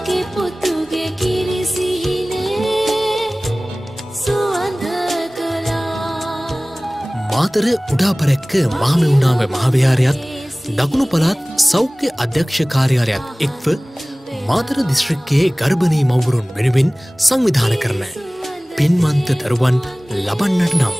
මගේ පුතුගේ කිරිසිහිනේ සුවඳ කලා මාතර උඩාපරැක්ක මාම උනාව මහාවිහාරයත් දකුණු පළාත් සෞඛ්‍ය අධ්‍යක්ෂ කාර්යාලයත් එක්ව මාතර දිස්ත්‍රික්කයේ ගර්භණී මවුරුන් වෙනුවෙන් සංවිධාන කරන පින්වන්ත දරුවන් ලබන්නට නම්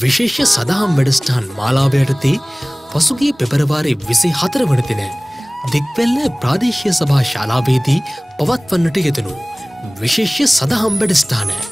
විශේෂ සදාම් වැඩස්ටාන් මාලාවයටතේ පසුගිය පෙබරවාරි විසි හතර වනතිනෑ දික්වැල්ල ප්‍රාදේශය සභා ශාලාවේදී පවත්වන්නට යෙදනු විශේෂ දුන් පුතේ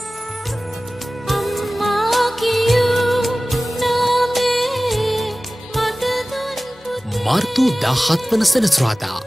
මාර්තු දාහත් වන සෙනස්රාදා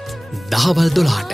දහවල් දොලාට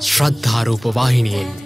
ශ්‍රද්ධාරූප වාහිනියෙන්